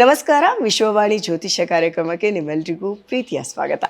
ನಮಸ್ಕಾರ, ವಿಶ್ವವಾಣಿ ಜ್ಯೋತಿಷ್ಯ ಕಾರ್ಯಕ್ರಮಕ್ಕೆ ನಿಮ್ಮೆಲ್ರಿಗೂ ಪ್ರೀತಿಯ ಸ್ವಾಗತ.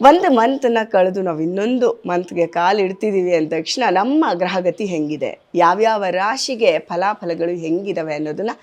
ಒಂದು ಮಂತನ್ನು ಕಳೆದು ನಾವು ಇನ್ನೊಂದು ಮಂತ್ಗೆ ಕಾಲಿಡ್ತಿದ್ದೀವಿ ಅಂದ ತಕ್ಷಣ ನಮ್ಮ ಗ್ರಹಗತಿ ಹೆಂಗಿದೆ? ಯಾವ್ಯಾವ ರಾಶಿಗೆ ಫಲಾಫಲಗಳು ಹೆಂಗಿದಾವೆ ಅನ್ನೋದನ್ನು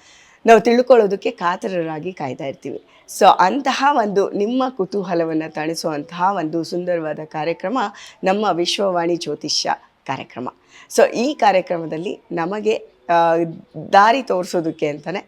ನಾವು ತಿಳ್ಕೊಳ್ಳೋದಕ್ಕೆ ಕಾತರರಾಗಿ ಕಾಯ್ತಾ ಇರ್ತೀವಿ. ಸೊ ಅಂತಹ ಒಂದು ನಿಮ್ಮ ಕುತೂಹಲವನ್ನು ತಣಿಸುವಂತಹ ಒಂದು ಸುಂದರವಾದ ಕಾರ್ಯಕ್ರಮ ನಮ್ಮ ವಿಶ್ವವಾಣಿ ಜ್ಯೋತಿಷ್ಯ ಕಾರ್ಯಕ್ರಮ. ಸೊ ಈ ಕಾರ್ಯಕ್ರಮದಲ್ಲಿ ನಮಗೆ ದಾರಿ ತೋರಿಸೋದಕ್ಕೆ ಅಂತಲೇ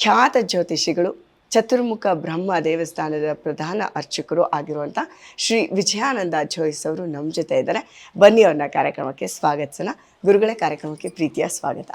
ಖ್ಯಾತ ಜ್ಯೋತಿಷಿಗಳು, ಚತುರ್ಮುಖ ಬ್ರಹ್ಮ ದೇವಸ್ಥಾನದ ಪ್ರಧಾನ ಅರ್ಚಕರು ಆಗಿರುವಂಥ ಶ್ರೀ ವಿಜಯಾನಂದ ಜೋಯಿಸ್ ಅವರು ನಮ್ಮ ಜೊತೆ ಇದ್ದಾರೆ. ಬನ್ನಿ ಅವ್ರನ್ನ ಕಾರ್ಯಕ್ರಮಕ್ಕೆ ಸ್ವಾಗತಿಸೋಣ ಗುರುಗಳೇ, ಕಾರ್ಯಕ್ರಮಕ್ಕೆ ಪ್ರೀತಿಯ ಸ್ವಾಗತ.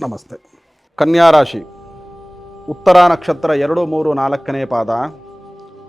ನಮಸ್ತೆ. ಕನ್ಯಾ ರಾಶಿ, ಉತ್ತರ ನಕ್ಷತ್ರ ಎರಡು, ಮೂರು, ನಾಲ್ಕನೇ ಪಾದ,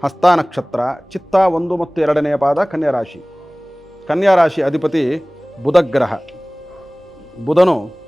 ಹಸ್ತ ನಕ್ಷತ್ರ, ಚಿತ್ತ ಒಂದು ಮತ್ತು ಎರಡನೇ ಪಾದ ಕನ್ಯಾ ರಾಶಿ. ಕನ್ಯಾ ರಾಶಿ ಅಧಿಪತಿ ಬುಧಗ್ರಹ ಬುಧನು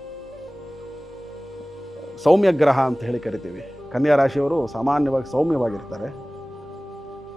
ಸೌಮ್ಯ ಗ್ರಹ ಅಂತ ಹೇಳಿ ಕರಿತೀವಿ. ಕನ್ಯಾ ರಾಶಿಯವರು ಸಾಮಾನ್ಯವಾಗಿ ಸೌಮ್ಯವಾಗಿರ್ತಾರೆ.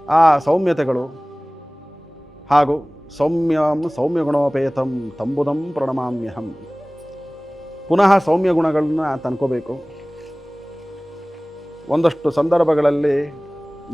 ಆ ಸೌಮ್ಯತೆಗಳು ಹಾಗೂ ಸೌಮ್ಯಂ ಸೌಮ್ಯ ಗುಣೋಪೇತಂ ತಂಬುದಂ ಪ್ರಣಮಾಮ್ಯಹಂ. ಪುನಃ ಸೌಮ್ಯ ಗುಣಗಳನ್ನ ತಂದ್ಕೋಬೇಕು ಒಂದಷ್ಟು ಸಂದರ್ಭಗಳಲ್ಲಿ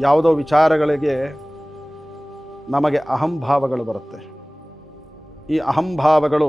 ಯಾವುದೋ ವಿಚಾರಗಳಿಗೆ ನಮಗೆ ಅಹಂಭಾವಗಳು ಬರುತ್ತೆ. ಈ ಅಹಂಭಾವಗಳು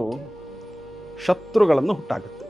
ಶತ್ರುಗಳನ್ನು ಹುಟ್ಟಾಗುತ್ತೆ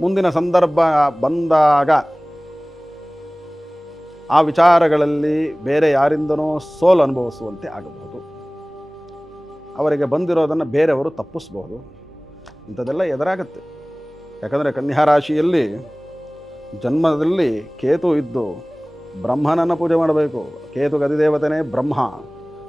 ಮುಂದಿನ ಸಂದರ್ಭ ಬಂದಾಗ ಆ ವಿಚಾರಗಳಲ್ಲಿ ಬೇರೆ ಯಾರಿಂದನೋ ಸೋಲು ಅನುಭವಿಸುವಂತೆ ಆಗಬಹುದು. ಅವರಿಗೆ ಬಂದಿರೋದನ್ನು ಬೇರೆಯವರು ತಪ್ಪಿಸ್ಬೋದು ಇಂಥದ್ದೆಲ್ಲ ಎದುರಾಗತ್ತೆ. ಯಾಕಂದರೆ ಕನ್ಯಾ ರಾಶಿಯಲ್ಲಿ ಜನ್ಮದಲ್ಲಿ ಕೇತು ಇದ್ದು ಬ್ರಹ್ಮನನ್ನು ಪೂಜೆ ಮಾಡಬೇಕು. ಕೇತು ಗದಿದೇವತೆನೇ ಬ್ರಹ್ಮ,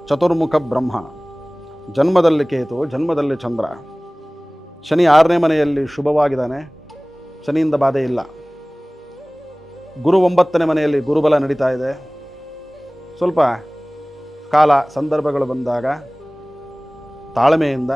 ಚತುರ್ಮುಖ ಬ್ರಹ್ಮ. ಜನ್ಮದಲ್ಲಿ ಕೇತು, ಜನ್ಮದಲ್ಲಿ ಚಂದ್ರ. ಶನಿ ಆರನೇ ಮನೆಯಲ್ಲಿ ಶುಭವಾಗಿದ್ದಾನೆ. ಶನಿಯಿಂದ ಬಾಧೆ ಇಲ್ಲ. ಗುರು ಒಂಬತ್ತನೇ ಮನೆಯಲ್ಲಿ ಗುರುಬಲ ನಡೀತಾ ಇದೆ. ಸ್ವಲ್ಪ ಕಾಲ ಸಂದರ್ಭಗಳು ಬಂದಾಗ ತಾಳ್ಮೆಯಿಂದ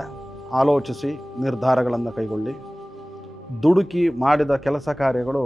ಆಲೋಚಿಸಿ ನಿರ್ಧಾರಗಳನ್ನು ಕೈಗೊಳ್ಳಿ. ದುಡುಕಿ ಮಾಡಿದ ಕೆಲಸ ಕಾರ್ಯಗಳು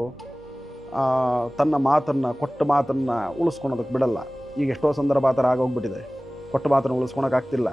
ತನ್ನ ಮಾತನ್ನು, ಕೊಟ್ಟ ಮಾತನ್ನು ಉಳಿಸ್ಕೊಳೋದಕ್ಕೆ ಬಿಡಲ್ಲ. ಈಗ ಎಷ್ಟೋ ಸಂದರ್ಭ ಆ ಥರ ಆಗೋಗ್ಬಿಟ್ಟಿದೆ. ಕೊಟ್ಟ ಮಾತನ್ನು ಉಳಿಸ್ಕೊಳಕ್ಕಾಗ್ತಿಲ್ಲ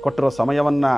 ಕೊಟ್ಟಿರೋ ಸಮಯವನ್ನು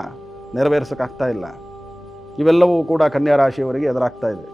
ನೆರವೇರಿಸೋಕ್ಕಾಗ್ತಾ ಇಲ್ಲ. ಇವೆಲ್ಲವೂ ಕೂಡ ಕನ್ಯಾ ರಾಶಿಯವರಿಗೆ ಎದುರಾಗ್ತಾ ಇದೆ.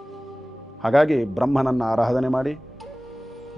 ಹಾಗಾಗಿ ಬ್ರಹ್ಮನನ್ನು ಆರಾಧನೆ ಮಾಡಿ,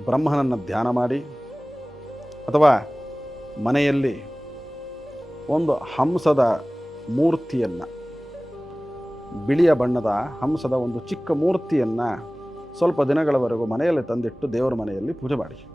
ಬ್ರಹ್ಮನನ್ನು ಧ್ಯಾನ ಮಾಡಿ, ಅಥವಾ ಮನೆಯಲ್ಲಿ ಒಂದು ಹಂಸದ ಮೂರ್ತಿಯನ್ನು, ಬಿಳಿಯ ಬಣ್ಣದ ಹಂಸದ ಒಂದು ಚಿಕ್ಕ ಮೂರ್ತಿಯನ್ನು ಸ್ವಲ್ಪ ದಿನಗಳವರೆಗೂ ಮನೆಯಲ್ಲಿ ತಂದಿಟ್ಟು ದೇವರ ಮನೆಯಲ್ಲಿ ಪೂಜೆ ಮಾಡಿ.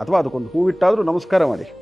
ಅಥವಾ ಅದಕ್ಕೊಂದು ಹೂವಿಟ್ಟಾದರೂ ನಮಸ್ಕಾರ ಮಾಡಿ.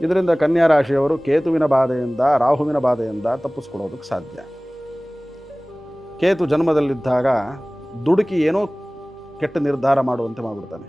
ಇದರಿಂದ ಕನ್ಯಾ ರಾಶಿಯವರು ಕೇತುವಿನ ಬಾಧೆಯಿಂದ, ರಾಹುವಿನ ಬಾಧೆಯಿಂದ ತಪ್ಪಿಸ್ಕೊಡೋದಕ್ಕೆ ಸಾಧ್ಯ. ಕೇತು ಜನ್ಮದಲ್ಲಿದ್ದಾಗ ದುಡುಕಿ ಏನೋ ಕೆಟ್ಟ ನಿರ್ಧಾರ ಮಾಡುವಂತೆ ಮಾಡಿಬಿಡ್ತಾನೆ.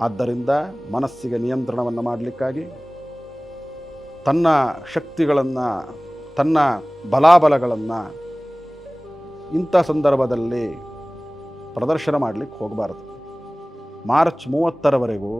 ಆದ್ದರಿಂದ ಮನಸ್ಸಿಗೆ ನಿಯಂತ್ರಣವನ್ನು ಮಾಡಲಿಕ್ಕಾಗಿ ತನ್ನ ಶಕ್ತಿಗಳನ್ನು, ತನ್ನ ಬಲಾಬಲಗಳನ್ನು ಇಂಥ ಸಂದರ್ಭದಲ್ಲಿ ಪ್ರದರ್ಶನ ಮಾಡಲಿಕ್ಕೆ ಹೋಗಬಾರದು. ಮಾರ್ಚ್ ಮೂವತ್ತರವರೆಗೂ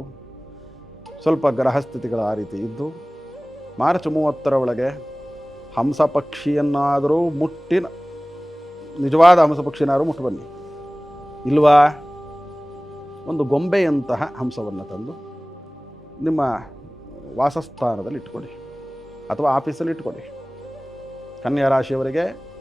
ಸ್ವಲ್ಪ ಗ್ರಹಸ್ಥಿತಿಗಳು ಆ ರೀತಿ ಇದ್ದು, ಮಾರ್ಚ್ ಮೂವತ್ತರ ಒಳಗೆ ಹಂಸ ಪಕ್ಷಿಯನ್ನಾದರೂ ಮುಟ್ಟಿ ನಿಜವಾದ ಹಂಸ ಪಕ್ಷಿನಾದರೂ ಮುಟ್ಟು ಬನ್ನಿ. ಇಲ್ವಾ? ಒಂದು ಗೊಂಬೆಯಂತಹ ಹಂಸವನ್ನು ತಂದು ನಿಮ್ಮ ವಾಸಸ್ಥಾನದಲ್ಲಿ ಇಟ್ಕೊಳ್ಳಿ ಅಥವಾ ಆಫೀಸಲ್ಲಿ ಇಟ್ಕೊಳ್ಳಿ. ಕನ್ಯಾ ರಾಶಿಯವರಿಗೆ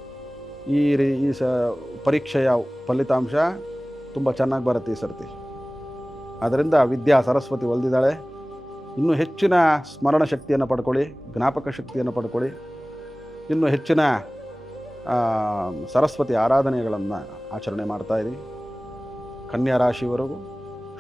ಈ ರೀ ಈ ಸ ಪರೀಕ್ಷೆಯ ಫಲಿತಾಂಶ ತುಂಬ ಚೆನ್ನಾಗಿ ಬರುತ್ತೆ ಈ ಸರ್ತಿ. ಆದ್ದರಿಂದ ವಿದ್ಯಾ ಸರಸ್ವತಿ ಒಲ್ದಿದ್ದಾಳೆ. ಇನ್ನೂ ಹೆಚ್ಚಿನ ಸ್ಮರಣ ಶಕ್ತಿಯನ್ನು ಪಡ್ಕೊಳ್ಳಿ, ಜ್ಞಾಪಕ ಶಕ್ತಿಯನ್ನು ಪಡ್ಕೊಳ್ಳಿ. ಇನ್ನೂ ಹೆಚ್ಚಿನ ಸರಸ್ವತಿ ಆರಾಧನೆಗಳನ್ನು ಆಚರಣೆ ಮಾಡ್ತಾ ಇರಿ. ಕನ್ಯಾ ರಾಶಿವರೆಗೂ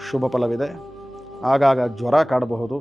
ಶುಭ ಫಲವಿದೆ. ಆಗಾಗ ಜ್ವರ ಕಾಡಬಹುದು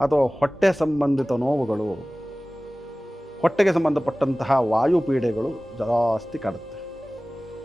ಅಥವಾ ಹೊಟ್ಟೆ ಸಂಬಂಧಿತ ನೋವುಗಳು, ಹೊಟ್ಟೆಗೆ ಸಂಬಂಧಪಟ್ಟಂತಹ ವಾಯುಪೀಡೆಗಳು ಜಾಸ್ತಿ ಕಾಡುತ್ತೆ.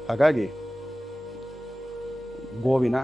ಹಾಗಾಗಿ ಗೋವಿನ,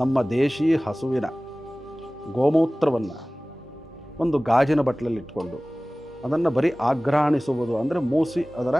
ನಮ್ಮ ದೇಶಿ ಹಸುವಿನ ಗೋಮೂತ್ರವನ್ನು ಒಂದು ಗಾಜಿನ ಬಟ್ಲಲ್ಲಿ ಇಟ್ಕೊಂಡು ಅದನ್ನು ಬರೀ ಆಗ್ರಹಣಿಸುವುದು ಅಂದರೆ ಮೂಸಿ ಅದರ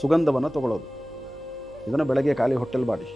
ಸುಗಂಧವನ್ನು ತಗೊಳ್ಳೋದು. ಇದನ್ನು ಬೆಳಗ್ಗೆ ಖಾಲಿ ಹೊಟ್ಟೆಲ್ ಬಾಡಿ.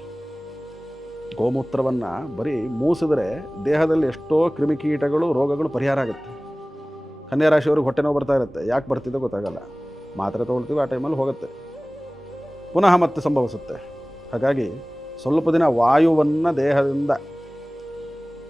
ಗೋಮೂತ್ರವನ್ನು ಬರೀ ಮೂಸಿದರೆ ದೇಹದಲ್ಲಿ ಎಷ್ಟೋ ಕ್ರಿಮಿಕೀಟಗಳು ರೋಗಗಳು ಪರಿಹಾರ ಆಗುತ್ತೆ. ಕನ್ಯಾ ರಾಶಿಯವ್ರಿಗೆ ಹೊಟ್ಟೆ ನೋವು ಬರ್ತಾ ಇರುತ್ತೆ. ಯಾಕೆ ಬರ್ತಿದೆ ಗೊತ್ತಾಗಲ್ಲ. ಮಾತ್ರೆ ತೊಗೊಳ್ತೀವಿ, ಆ ಟೈಮಲ್ಲಿ ಹೋಗುತ್ತೆ. ಪುನಃ ಮತ್ತೆ ಸಂಭವಿಸುತ್ತೆ. ಹಾಗಾಗಿ ಸ್ವಲ್ಪ ದಿನ ವಾಯುವನ್ನು ದೇಹದಿಂದ,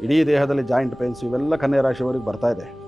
ಇಡೀ ದೇಹದಲ್ಲಿ ಜಾಯಿಂಟ್ ಪೇನ್ಸ್ ಇವೆಲ್ಲ ಕನ್ಯಾ ರಾಶಿಯವರಿಗೆ ಬರ್ತಾ ಇದೆ.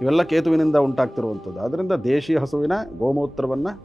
ಇವೆಲ್ಲ ಕೇತುವಿನಿಂದ ಉಂಟಾಗ್ತಿರುವಂಥದ್ದು. ಅದರಿಂದ ದೇಶಿ ಹಸುವಿನ ಗೋಮೂತ್ರವನ್ನು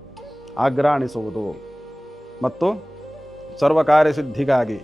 ಆಗ್ರಾಣಿಸುವುದು. ಮತ್ತು ಸರ್ವ ಕಾರ್ಯಸಿದ್ಧಿಗಾಗಿ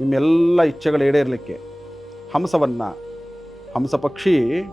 ನಿಮ್ಮೆಲ್ಲ ಇಚ್ಛೆಗಳು ಈಡೇರಲಿಕ್ಕೆ ಹಂಸವನ್ನು, ಹಂಸ ಪಕ್ಷಿ,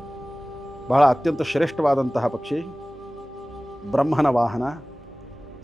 ಬಹಳ ಅತ್ಯಂತ ಶ್ರೇಷ್ಠವಾದಂತಹ ಪಕ್ಷಿ, ಬ್ರಹ್ಮನ ವಾಹನ,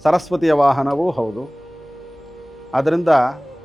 ಸರಸ್ವತಿಯ ವಾಹನವೂ ಹೌದು. ಆದ್ದರಿಂದ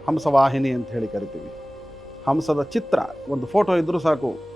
ಹಂಸವಾಹಿನಿ ಅಂತ ಹೇಳಿ ಕರಿತೀವಿ. ಹಂಸದ ಚಿತ್ರ, ಒಂದು ಫೋಟೋ ಇದ್ದರೂ ಸಾಕು.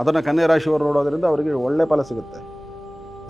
ಅದನ್ನು ಕನ್ಯರಾಶಿಯವರು ನೋಡೋದರಿಂದ ಅವರಿಗೆ ಒಳ್ಳೆ ಫಲ ಸಿಗುತ್ತೆ.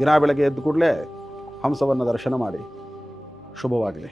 ದಿನ ಬೆಳಗ್ಗೆ ಎದ್ದು ಕೂಡಲೇ ಹಂಸವನ್ನು ದರ್ಶನ ಮಾಡಿ. ಶುಭವಾಗಲಿ.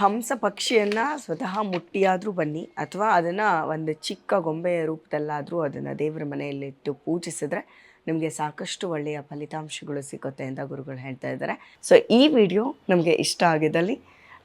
ಹಂಸ ಪಕ್ಷಿಯನ್ನು ಸ್ವತಃ ಮುಟ್ಟಿಯಾದರೂ ಬನ್ನಿ, ಅಥವಾ ಅದನ್ನು ಒಂದು ಚಿಕ್ಕ ಗೊಂಬೆಯ ರೂಪದಲ್ಲಾದರೂ ಅದನ್ನು ದೇವರ ಮನೆಯಲ್ಲಿಟ್ಟು ಪೂಜಿಸಿದ್ರೆ ನಿಮಗೆ ಸಾಕಷ್ಟು ಒಳ್ಳೆಯ ಫಲಿತಾಂಶಗಳು ಸಿಗುತ್ತೆ ಅಂತ ಗುರುಗಳು ಹೇಳ್ತಾ ಇದ್ದಾರೆ. ಸೊ ಈ ವಿಡಿಯೋ ನಮಗೆ ಇಷ್ಟ ಆಗಿದ್ದಲ್ಲಿ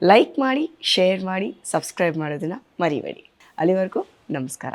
ಲೈಕ್ ಮಾಡಿ ಶೇರ್ ಮಾಡಿ ಸಬ್ಸ್ಕ್ರೈಬ್ ಮಾಡೋದನ್ನು ಮರಿಬೇಡಿ. ಅಲ್ಲಿವರೆಗೂ ನಮಸ್ಕಾರ.